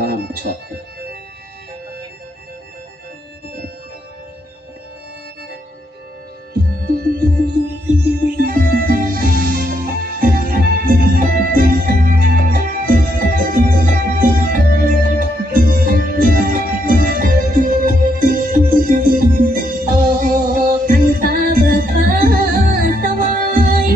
ข้ามช็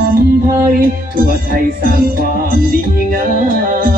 ามภัยทั่วไทยสร้างความดีงา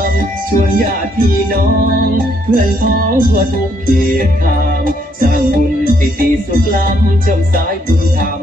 ม ชวนญาติพี่น้อง เพื่อนพ้องทั่วทุกเขตทาง สร้างบุญติติสุขล้ำเชื่อมสายบุญธรรม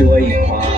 ด้วยความ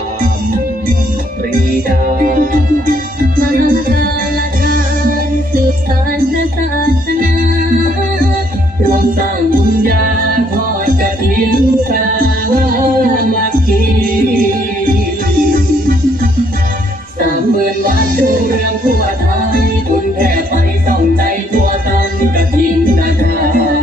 างทั่วไทยบุญแผ่ไปส่องใจทั่วตันกฐินนาดา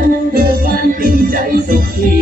นเกิดบานปริ้งใจสุขี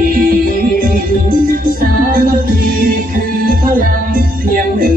สามัคคีคือพลังเพียงหนึ่ง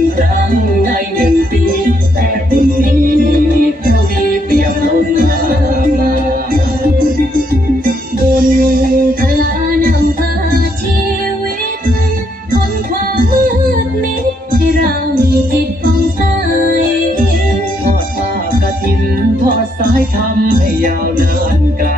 ถินทอดสายทำให้ยาวนานไกล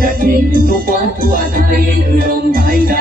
กฐินทุกวัดทั่วไทยคือลมหายใจ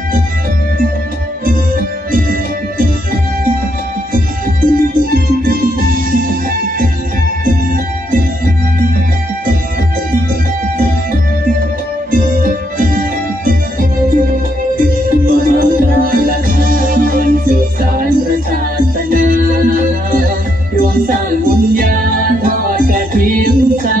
มสร้างบุญญาทอดกฐินสา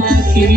มัคคี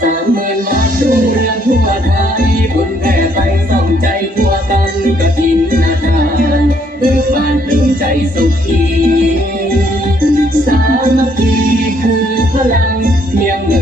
สามหมื่นวัดรุ่งเรืองทั่วไทยบุญแผ่ไปส่องใจทั่วกันกฐินนาทานเบิกบานปลื้มใจสุขีสามัคคีคือพลังเพียงห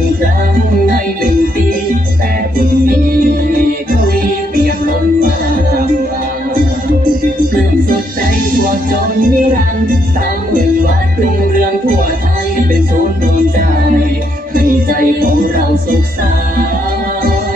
ทั่วจนนิรันดร์สามหมื่นวัดรุ่งเรืองทั่วไทยเป็นศูนย์รวมใจ ให้ใจของเราสุขสั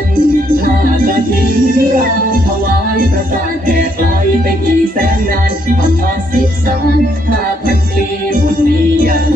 นต์ถ้ากระถิ่นที่เราถวายประสาทแผ่ไกลไปกี่แสนนานทำมาสิบสานห้าพันปีบุญนี้ยัง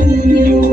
อยู่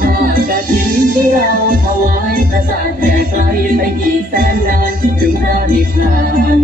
ถ้ากระถิ่นที่เราถวายประสาทแผ่ไกลไปกี่แสนนานถึงพระนิพพาน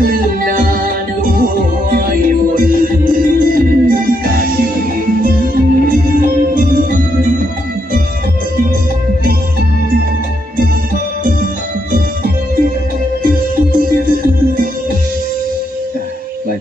ลืมนาด้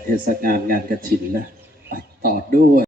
เทศกาลงานกระถินนะ ไปต่อด้วย